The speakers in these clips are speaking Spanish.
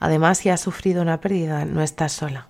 Además, si has sufrido una pérdida, no estás sola.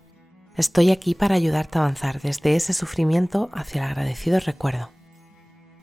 Estoy aquí para ayudarte a avanzar desde ese sufrimiento hacia el agradecido recuerdo.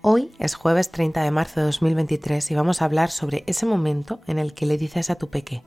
Hoy es jueves 30 de marzo de 2023 y vamos a hablar sobre ese momento en el que le dices a tu peque,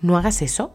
no hagas eso,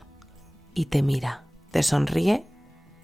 y te mira, te sonríe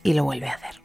y lo vuelve a hacer.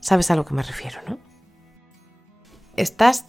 Sabes a lo que me refiero, ¿no? Estás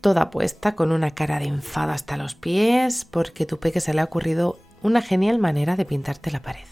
toda puesta con una cara de enfado hasta los pies porque tu peque se le ha ocurrido una genial manera de pintarte la pared.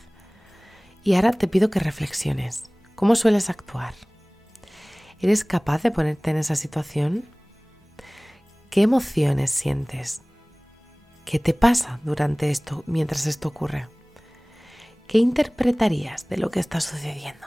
Y ahora te pido que reflexiones. ¿Cómo sueles actuar? ¿Eres capaz de ponerte en esa situación? ¿Qué emociones sientes? ¿Qué te pasa durante esto mientras esto ocurre? ¿Qué interpretarías de lo que está sucediendo?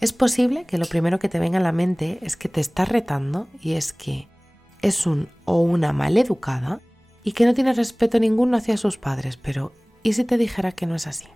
Es posible que lo primero que te venga a la mente es que te está retando y es que es un o una maleducada y que no tiene respeto ninguno hacia sus padres, pero ¿y si te dijera que no es así?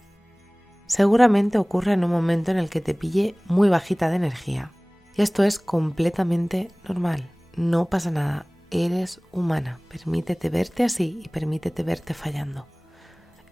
Seguramente ocurre en un momento en el que te pille muy bajita de energía. Y esto es completamente normal. No pasa nada. Eres humana. Permítete verte así y permítete verte fallando.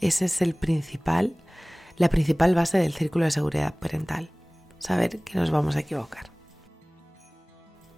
Ese es el principal, la principal base del círculo de seguridad parental. Saber que nos vamos a equivocar.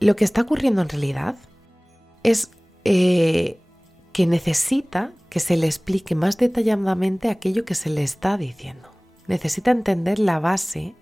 Lo que está ocurriendo en realidad es eh, que necesita que se le explique más detalladamente aquello que se le está diciendo. Necesita entender la base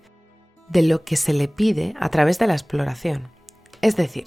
de lo que se le pide a través de la exploración. Es decir,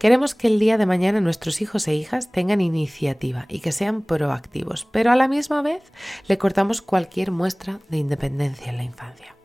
queremos que el día de mañana nuestros hijos e hijas tengan iniciativa y que sean proactivos, pero a la misma vez le cortamos cualquier muestra de independencia en la infancia.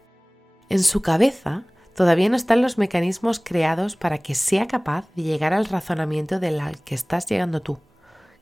En su cabeza todavía no están los mecanismos creados para que sea capaz de llegar al razonamiento del que estás llegando tú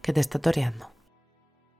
que te está toreando.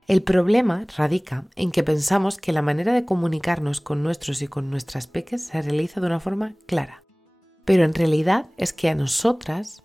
El problema radica en que pensamos que la manera de comunicarnos con nuestros y con nuestras peques se realiza de una forma clara. Pero en realidad es que a nosotras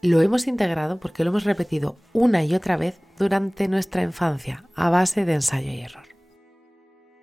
lo hemos integrado porque lo hemos repetido una y otra vez durante nuestra infancia a base de ensayo y error.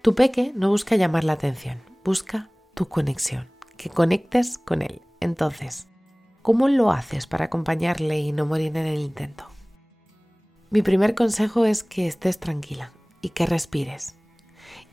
Tu peque no busca llamar la atención, busca tu conexión, que conectes con él. Entonces, ¿cómo lo haces para acompañarle y no morir en el intento? Mi primer consejo es que estés tranquila y que respires.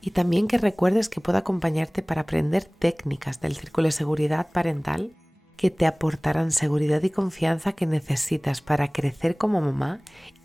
Y también que recuerdes que puedo acompañarte para aprender técnicas del círculo de seguridad parental que te aportarán seguridad y confianza que necesitas para crecer como mamá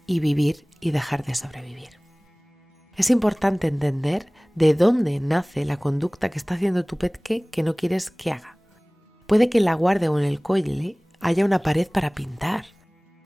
y vivir y dejar de sobrevivir. Es importante entender de dónde nace la conducta que está haciendo tu pet que no quieres que haga. Puede que en la guardia o en el coile haya una pared para pintar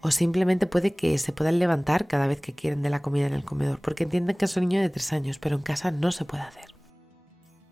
o simplemente puede que se puedan levantar cada vez que quieren de la comida en el comedor, porque entienden que es un niño de tres años, pero en casa no se puede hacer.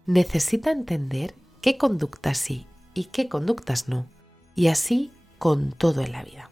Necesita entender qué conductas sí y qué conductas no, y así con todo en la vida.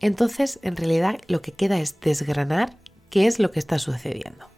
Entonces, en realidad, lo que queda es desgranar qué es lo que está sucediendo.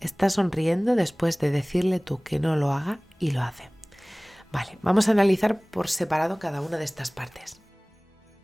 Está sonriendo después de decirle tú que no lo haga y lo hace. Vale, vamos a analizar por separado cada una de estas partes.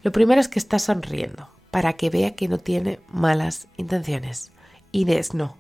Lo primero es que está sonriendo para que vea que no tiene malas intenciones. Inés, no.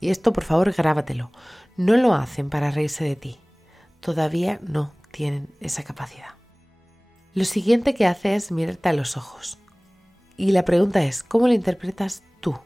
Y esto por favor grábatelo. No lo hacen para reírse de ti. Todavía no tienen esa capacidad. Lo siguiente que hace es mirarte a los ojos. Y la pregunta es, ¿cómo lo interpretas tú?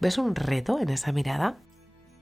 ¿Ves un reto en esa mirada?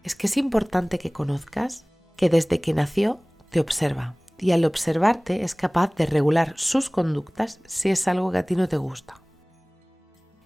Es que es importante que conozcas que desde que nació te observa, y al observarte es capaz de regular sus conductas si es algo que a ti no te gusta.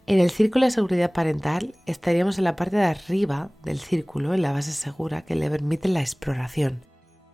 En el círculo de seguridad parental estaríamos en la parte de arriba del círculo, en la base segura, que le permite la exploración.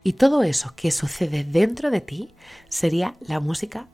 Y todo eso que sucede dentro de ti sería la música,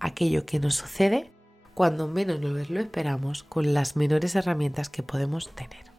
aquello que nos sucede cuando menos nos lo esperamos con las menores herramientas que podemos tener.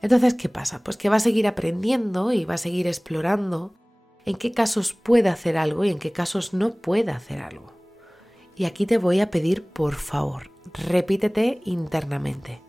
Entonces, ¿qué pasa? Pues que va a seguir aprendiendo y va a seguir explorando en qué casos puede hacer algo y en qué casos no puede hacer algo. Y aquí te voy a pedir, por favor, repítete internamente.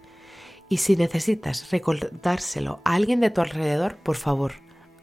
Y si necesitas recordárselo a alguien de tu alrededor, por favor,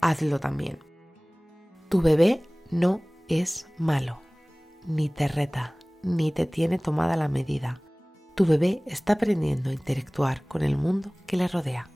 hazlo también. Tu bebé no es malo, ni te reta, ni te tiene tomada la medida. Tu bebé está aprendiendo a interactuar con el mundo que le rodea.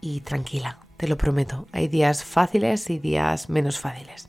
Y tranquila, te lo prometo, hay días fáciles y días menos fáciles.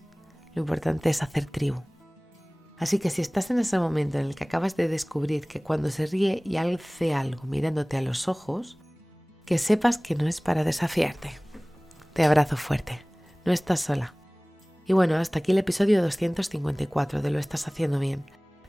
Lo importante es hacer tribu. Así que si estás en ese momento en el que acabas de descubrir que cuando se ríe y hace algo mirándote a los ojos, que sepas que no es para desafiarte. Te abrazo fuerte. No estás sola. Y bueno, hasta aquí el episodio 254 de Lo estás haciendo bien.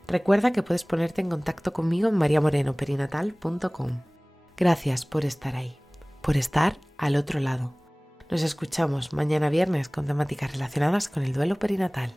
Recuerda que puedes ponerte en contacto conmigo en mariamorenoperinatal.com. Gracias por estar ahí, por estar al otro lado. Nos escuchamos mañana viernes con temáticas relacionadas con el duelo perinatal.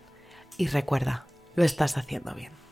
Y recuerda, lo estás haciendo bien.